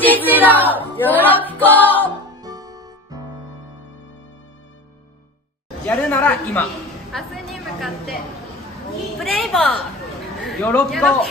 日のよろぴこやるなら今。明日に向かって。プレイボー。よろぴこ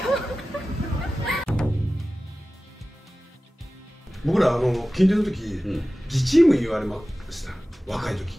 僕らあの近所の時、自チーム言われました。若い時、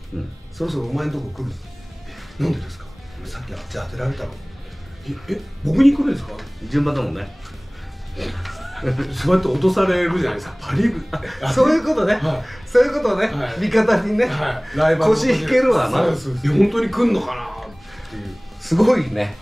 そろそろお前のとこ来る。なんでですか？さっきあっち当てられたの。ええ僕に来るんですか？順番だもんねそうやって落とされるじゃないですか。パ・リーグ。そういうことね、はそういうことね、はい。味方にね、はい。ライバルの腰引けるわな。本当に来んのかな。っていうすごい。ね、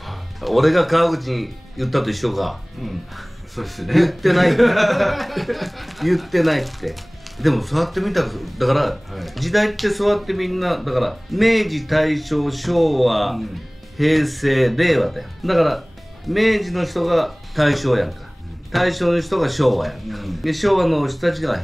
俺が川口に言ったと一緒か。うん。そうです言っねてない。言ってないって。でもそうやってみたらだから、時代ってそうやってみんなだから明治大正昭和、うん。平成令和だよ。だから明治の人が大正やんか大正の人が昭和やんか、うん。で昭和の人たちが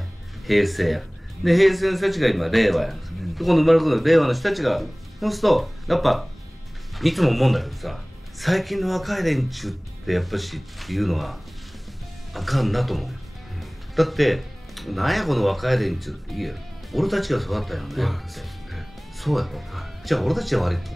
平成やん。で平成の人たちが今令和やんか、で今度生まれてくる令和の人たちがそうするとやっぱいつも思うんだけどさ最近の若い連中ってやっぱしっていうのはあかんなと思うよ、だってなんやこの若い連中いや俺たちが育ったよね、はいって。そうやろ、じゃあ俺たちは悪いって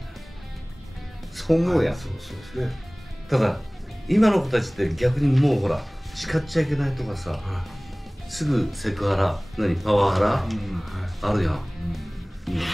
そう思うやん、そうそうですね。ただ今の子たちって逆にもうほら叱っちゃいけないとかさはすぐセクハラ何？パワハラ、うん。あるやん、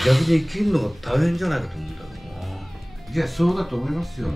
逆に生きるのが大変じゃないかと思うんだけどいやそうだと思いますよ。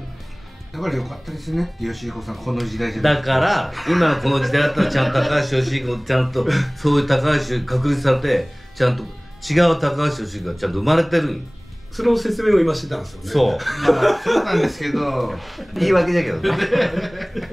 だからよかったですね。吉彦さんこの時代じゃなだから今のこの時代だったらちゃんと高橋義彦ちゃんとそういう高橋確立されてちゃんと違う高橋義彦がちゃんと生まれてるんよ。いその説明を今してたんですよね。そう。まあそうなんですけど言い訳だけどね。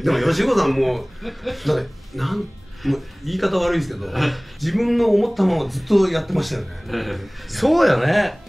でも吉子さんもなんかなんもう言い方悪いですけど自分の思ったままずっとやってましたよね。そうやね。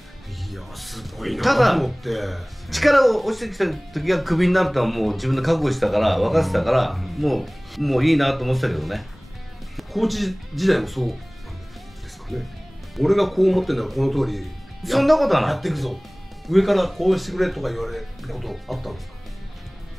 いやすごいな。ただと思って。力を落ちてきた時がクビになったのはもう自分で覚悟したから分かってたから、もうもういいなと思ってたけどね。コーチ時代もそうなんですかね。俺がこう思ってんだからこの通りやそんなことはない。やっていくぞ。上からこうしてくれとか言われることあったんですか？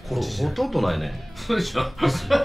ほとんどないね。そうでしょ。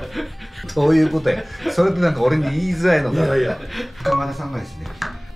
どういうことや。それってなんか俺に言いづらいのか。いやいや。袴田さんがですね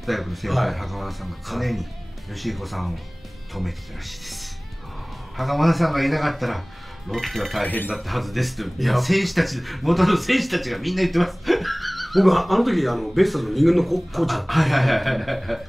大学の先輩、はい。袴田さんが常に吉彦さんを止めてたらしいです。袴田さんがいなかったらロッテは大変だったはずですといや。選手たち元の選手たちがみんな言ってます僕はあの時あのベイスターズの二軍のココーチだった。はいはいはいはい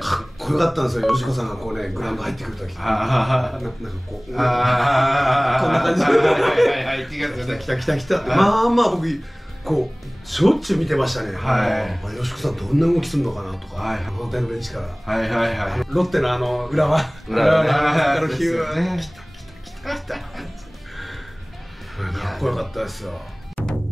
かっこよかったんですよ。吉子さんがこうねグラウンド入ってくる時。なあなんかこうあこんな感じで。はいはいはい違う来た来た来た来た。まあまあ僕こうしょっちゅう見てましたね。はい。あ吉子さんどんな動きするのかなとか。はい。反対のベンチから。はいはいはいロッテのあの裏は裏はね。裏のヒュー来た来た来た。来た。かっこよかったですよ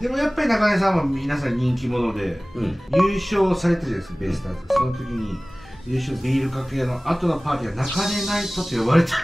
でもやっぱり中根さんは皆さん人気者でうん。優勝されてるじゃないですかベイスターズ。その時に優勝ビールかけの後のパーティーは中根ナイトと呼ばれた。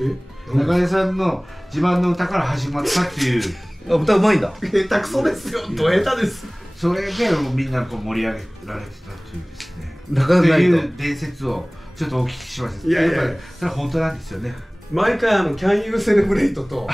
え？中根さんの自慢の歌から始まったっていう。あ歌うまいんだ。下手くそですよ。ど下手です。それでもうみんなこう盛り上げられてたっていうですね。中根ナイトっていう伝説をちょっとお聞きしましたいやいやいや。っぱりそれは本当なんですよね。毎回あの「Can You Celebrate」と「ボ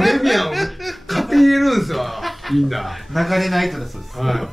ヘミアン」を勝手に入れるんですよみんな。中根ナイトだそうです、は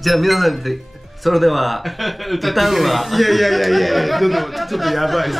じゃあ皆さんでそれでは歌うはいいやいやいやいやいやちょっとちょっとやばい。で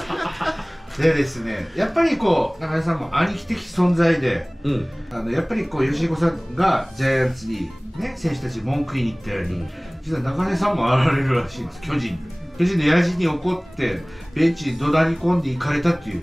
すでですねやっぱりこう中根さんも兄貴的存在でうん。あのやっぱりこう吉彦さんがジャイアンツにね選手たちに文句言いに行ったように、うん。実は中根さんも現れるらしいんです巨人巨人の親父に怒ってベンチに怒鳴り込んで行かれたっていう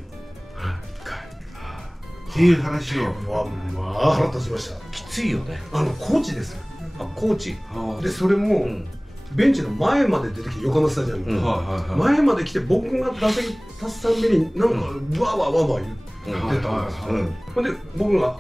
っていう話を。うわまあ腹立ちました。きついよね。あのコーチです。よあコー。チでそれも、うん。ベンチの前まで出てきて横浜スタジアム。に、うん。はいはい前まで来て僕が打席立つたんびになんかわーわーわーわー言うんってたんですよ、で僕が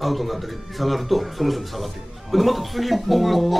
アウトになったり下がるとその人も下がっていくでまた次僕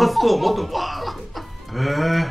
立つともっとわー。へ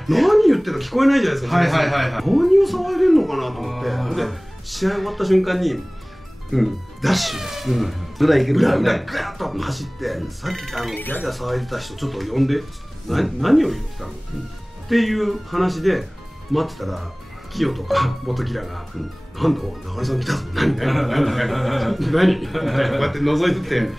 え何言ってるか聞こえないじゃないですか、はいはいはいはい。何を騒いでんのかなと思って。で試合終わった瞬間にうんダッシュうん。裏いける裏裏からね。ガーッと走って、さっきあのギャーギャー騒いでた人ちょっと呼んで、な何を言ってたの、っていう話で待ってたら清とか元木らが「うん。なんだ中根さん来たぞ。何？何何何？何?」みたいなこうやって覗いてて。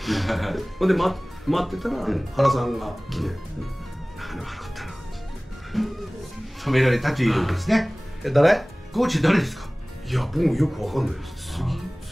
ほんで待待ってたらん。原さんが来て「中根悪かったな」止められたというですね。え誰？コーチ誰ですか？いや僕もよくわかんないです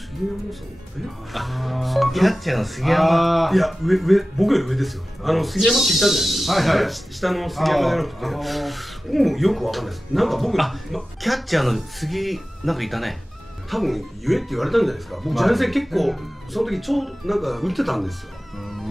杉杉山さん？え？キャッチャー。の杉山。いや上上僕より上ですよ。あの杉山っていたじゃないですか、はいはい。し下の杉山じゃなくて。もうよくわかんないです。なんか僕まキャッチャーの杉なんかいたね。多分言えって言われたんじゃないですか。僕ジまあ。ャイアンツ戦結構その時ちょうどなんか打ってたんですよ。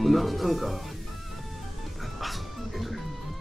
うん。ななんかあそう。えっとね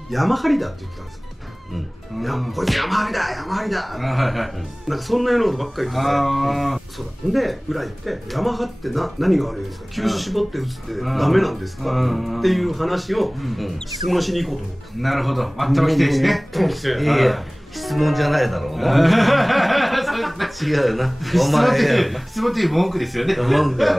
山張りだって言ってたんですようん。うんいやこいつ山張りだ山張りあだはいはい。なんかそんなようなことばっかり言っててあそうだ。ほんで裏行って山張ってな何が悪いんですか？球種絞って打つってうん。ダメなんですか？うんっていう話をーうん。うん質問しに行こうと思った。なるほど。あったまきてですね。ともきていやいや質問じゃないだろうな。違うよな。質お前やいう質問っていう文句ですよね。思うんだよ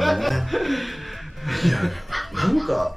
ね。いやなんか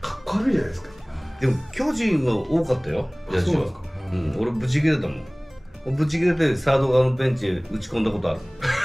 かっこ悪いじゃないですかでも巨人は多かったよあそうなんですか。うん。俺ブチ切れたもん。俺ブチ切れてサード側のベンチへ打ち込んだことある。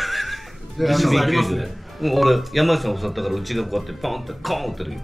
であの石井さんありますね。うん俺山内さん襲ったからうちがこうやってパンってコーン打ってるよ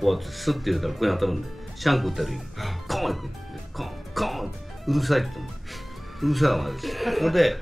こうやってスッて入れたらここに当たるんでシャンク打ってるよコーン行くコーンコーンうるさいって言ったもん。うるさいお前ですほんで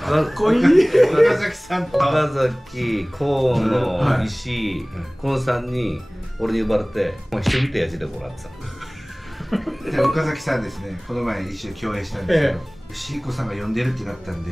かっこいい。岡崎さんと。高崎河うん野、はい。石井、んこの3人俺に呼ばれて「お前人見てやじでもらってた で岡崎さんですね。この前一緒に共演したんですけどえ吉彦さんが呼んでるってなったんで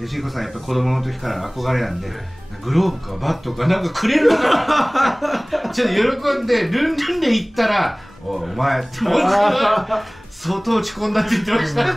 吉彦さんやっぱ子供の時から憧れなんでグローブかバットかなんかくれるのかな。ちょっと喜んでルンルンで行ったら「おいお前」相当落ち込んだって言ってました。な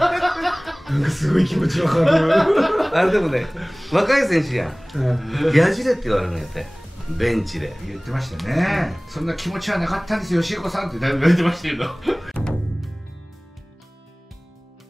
んかすごい気持ちわかる。あれでもね若い選手やん。やじれって言われるんやってベンチで。言ってましたね、そんな気持ちはなかったんですよ吉彦さんってだいぶ言われてましたけど。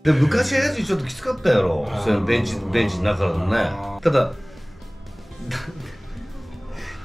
で昔はやじちょっときつかったやろ。そのベンチベンチの中でもね。あただ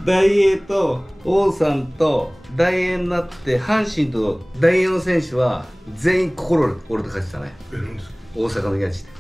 大英と王さんと大英になって阪神と大英の選手は全員心折れて帰ってたね。えなんですか？大阪のやじで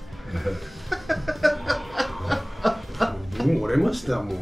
僕も折れましたもう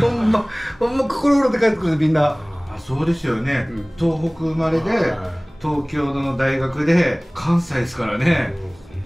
ほんまほんま心折れて帰ってくるみんな。あそうですよね、うん。東北生まれでは東京の大学で関西ですからね。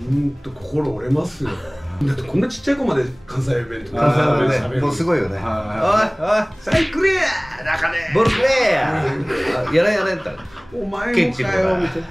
ほんと心折れますよだってこんなちっちゃい子まで関西弁とあー関西弁喋る。もうすごいよね。おいはおいサイクリア中根ボールプレーや。あやれやれってお前もかよみたいな。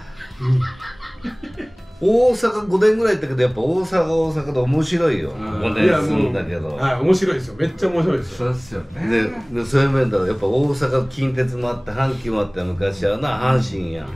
大阪5年ぐらい行ったけどやっぱ大阪は大阪で面白いよ。うん。5年。住んだけど。はい面白いですよ。めっちゃ面白いですよ。そうですよね。ででそういう面ではやっぱ大阪近鉄もあって阪急もあって昔はな阪神やん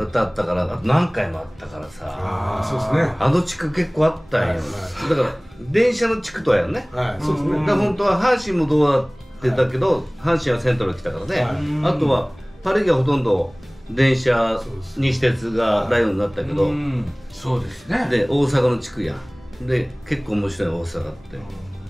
だってあったから何回もあったからさ。ああそうですね。あの地区結構あったんよ、はいはだから電車の地区とはやんね。はいそうですね。だから本当は阪神もどうなってたけど、阪神はセントラル来たからね、はい。あとはパ・リーグはほとんど電車そうです西鉄がライオンになったけど、うん。そうですね。で大阪の地区やん。で結構面白い大阪って。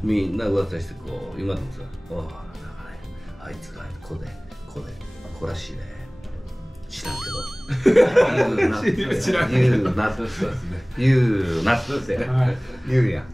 みんな噂してこう今でもさ「おおなんかねあいつがこうでこうでこうらしいね知らんけど。知らん言うなそうですね言うなってはい言うやん。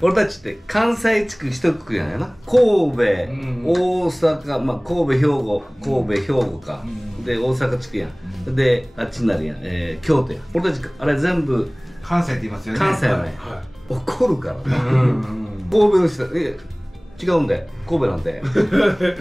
俺たちって関西地区一括りやな。神戸、ん。大阪、まあ、神戸兵庫神戸兵庫か、うん。で大阪地区やん、であっちになるやん、えー京都やん。俺たちあれ全部関西って言いますよね。関西やね、は怒るから。な、うん。うん神戸の人え違うんで神戸なんて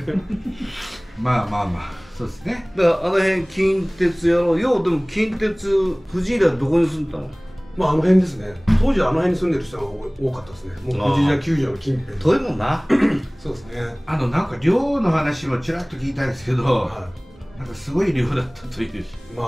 まあまあまあそうですね。だからあの辺近鉄やろうよ。うでも近鉄藤井らどこに住んでたの？まああの辺ですね。当時はあの辺に住んでる人が多かったですね。もう藤井球場の近辺。遠いもんな。そうですね。あのなんか寮の話もちらっと聞いたんですけど、はなんかすごい寮だったという。いまあ。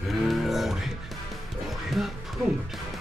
これこれがプロのっていうかな。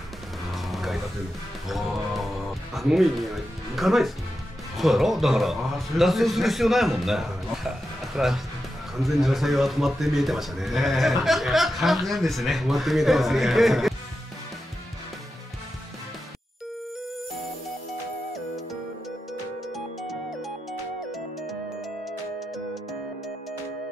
2階建てのあ飲みには行かないですねそうやろ？だから脱走する必要ないもんね。完全に女性は止まって見えてましたねね。完全ですね。止まって見えてますね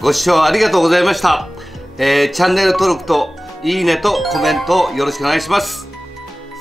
ご視聴ありがとうございました、えーチャンネル登録といいねとコメントをよろしくお願いします。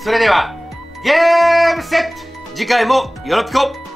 それではゲームセット。次回もよろぴこ。